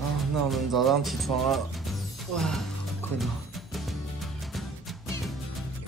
啊，那我们早上起床了，哇，好困哦。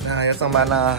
那要上班啦。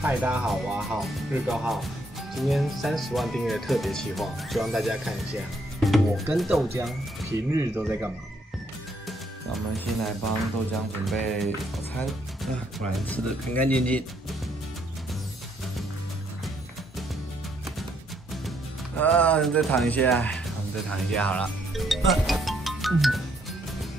嗨，大家好，我阿浩，日高号。今天三十万订阅特别企划，希望大家看一下，我跟豆浆平日都在干嘛？那我们先来帮豆浆准备早餐，啊，果然吃的干干净净。啊，你再躺一下，我们再躺一下好了。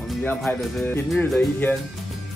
我们今天要拍的是平日的一天。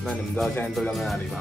那你们知道现在豆浆在哪里吗？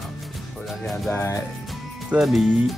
豆浆现在在这里。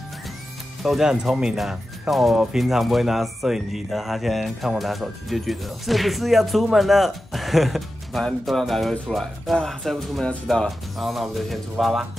豆浆很聪明啊，看我平常不会拿摄影机的，他现在看我拿手机就觉得是不是要出门了？反正豆浆打就会出来了啊，再不出门就迟到了。好，那我们就先出发吧。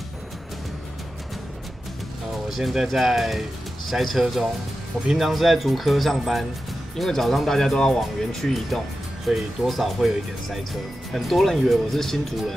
呃，我现在在塞车中。我平常是在竹科上班，因为早上大家都要往园区移动，所以多少会有一点塞车。很多人以为我是新竹人，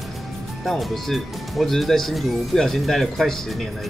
但我不是，我只是在新竹不小心待了快十年而已，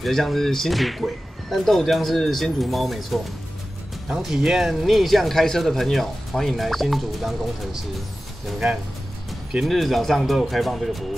比较像是新竹鬼。但豆浆是新竹猫，没错。想体验逆向开车的朋友，欢迎来新竹当工程师。你们看，平日早上都有开放这个服务。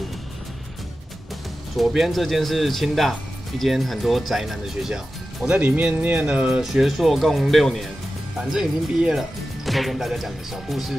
左边这间是清大，一间很多宅男的学校。我在里面念了学硕，共六年，反正已经毕业了。偷偷跟大家讲个小故事：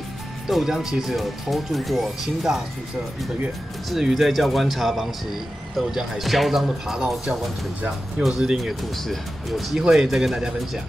豆浆其实有偷住过清大宿舍一个月。至于在教官查房时，豆浆还嚣张的爬到教官腿上，又是另一个故事。有机会再跟大家分享。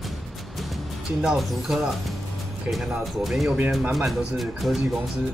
进到竹科了，可以看到左边、右边满满都是科技公司，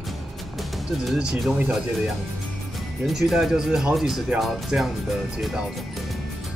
这只是其中一条街的样子。园区大概就是好几十条这样的街道总和。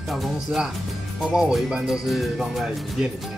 到公司啦！包包我一般都是放在椅垫里面。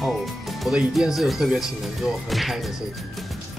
哦，我的椅垫是有特别请人做横开的设计。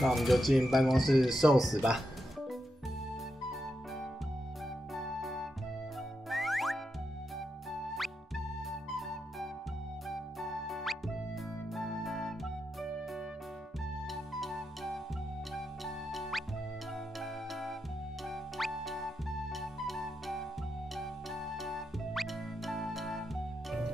那我们就进办公室受死吧。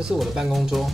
这是我的办公桌，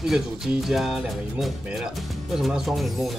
一个主机加两个荧幕没了。为什么要双荧幕呢？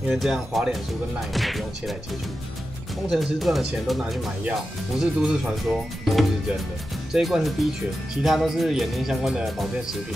因为这样滑脸书跟 LINE 不用切来切去。工程师赚的钱都拿去买药，不是都市传说，都是真的。这一罐是 B 群，其他都是眼睛相关的保健食品。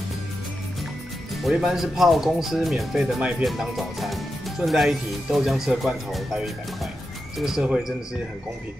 我一般是泡公司免费的麦片当早餐。顺带一提，豆浆吃的罐头大约一百块。这个社会真的是很公平。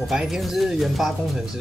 我白天是研发工程师。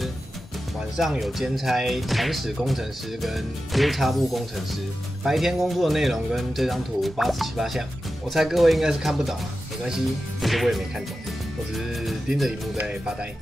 晚上有兼差铲屎工程师跟丢擦布工程师，白天工作内容跟这张图八十七八像，我猜各位应该是看不懂啊，没关系，其实我也没看懂，我只是盯着荧幕在发呆。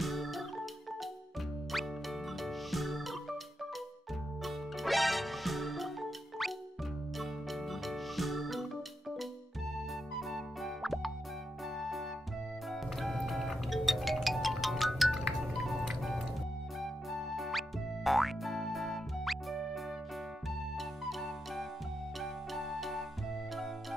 you.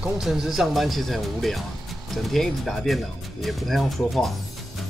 工程师上班其实很无聊啊，整天一直打电脑，也不太用说话。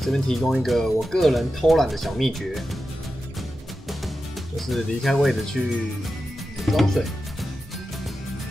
这边提供一个我个人偷懒的小秘诀，就是离开位置去装水。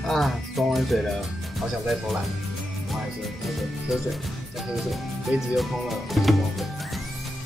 啊，装完水了，好想再偷懒，我还是喝水，喝水，再喝水，杯子又空了，装水，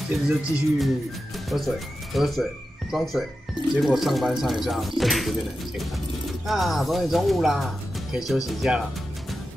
接着就继续喝水，喝水，装水，结果上班上一上，身体就变得很健康。啊，终于中午啦，可以休息一下了。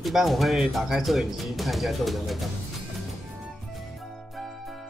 一般我会打开摄影机看一下豆浆在干嘛。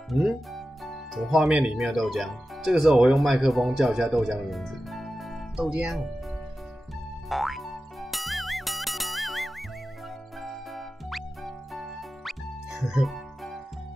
嗯，怎么画面里面有豆浆？这个时候我会用麦克风叫一下豆浆的名字。豆浆。呵呵，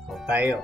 好呆哦。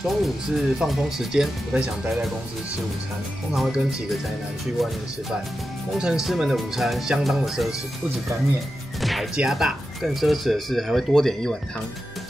中午是放风时间，我在想待在公司吃午餐，通常会跟几个宅男去外面吃饭。工程师们的午餐相当的奢侈，不止干面，还加大。更奢侈的是还会多点一碗汤。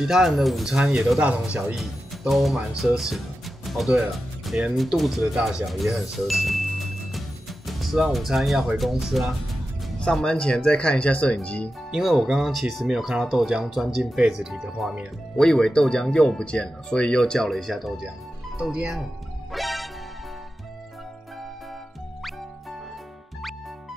其他人的午餐也都大同小异，都蛮奢侈的。哦，对了，连肚子的大小也很奢侈。吃完午餐要回公司啦。上班前再看一下摄影机，因为我刚刚其实没有看到豆浆钻进被子里的画面，我以为豆浆又不见了，所以又叫了一下豆浆。豆浆。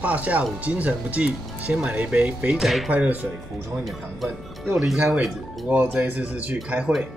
怕下午精神不济，先买了一杯肥宅快乐水，补充一点糖分。又离开位置，不过这一次是去开会。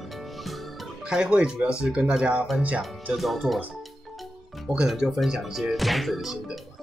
开会主要是跟大家分享这周做了什么，我可能就分享一些装水的心得吧。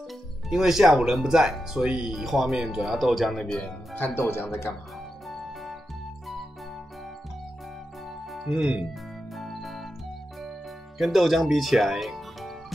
因为下午人不在，所以画面转到豆浆那边，看豆浆在干嘛。嗯，跟豆浆比起来，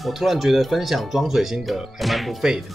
我突然觉得分享装水心得还蛮不费的。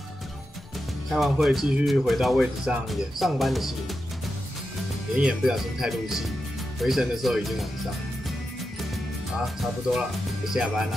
开完会继续回到位置上演上班的戏，连演不小心太入戏，回神的时候已经晚上。啊，差不多了，就下班啦。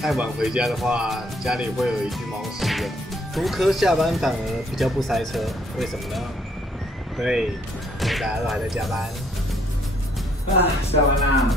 太晚回家的话，家里会有一具猫尸的。竹科下班反而比较不塞车，为什么呢？对，因为大家都还在加班。啊，下班啦！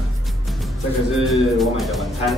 这个是我买的晚餐。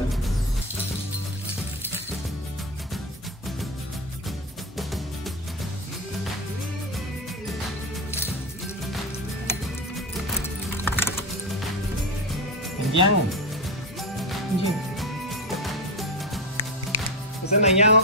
很香，进去。不是冷腰。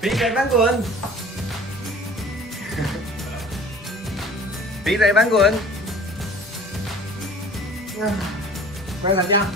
肥仔翻滚。肥仔翻滚。嗯，快点下。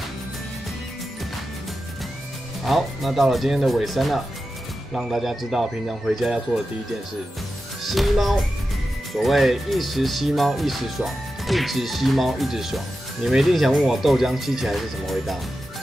好，那到了今天的尾声了，让大家知道平常回家要做的第一件事：吸猫。所谓一时吸猫一时爽，一直吸猫一直爽。你们一定想问我豆浆吸起来是什么味道？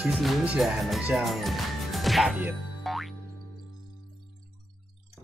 其实闻起来还蛮像大便。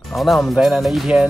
好，那我们宅男的一天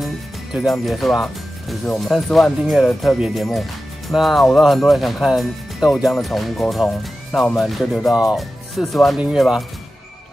就这样结束啦，这是我们三十万订阅的特别节目。那我知道很多人想看豆浆的宠物沟通，那我们就留到四十万订阅吧。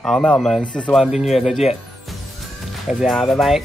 好，那我们四十万订阅再见，大家拜拜。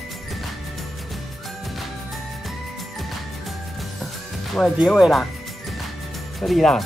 我结尾啦，这里啦，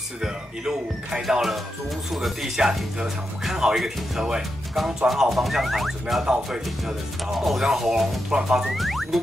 是的，一路开到了租屋处的地下停车场。我看好一个停车位，刚转好方向盘，准备要倒退停车的时候，豆浆的喉咙突然发出咕噜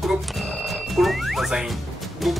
咕噜咕噜的声音，咕噜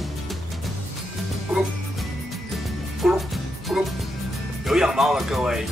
咕噜咕噜咕噜。有养猫的各位。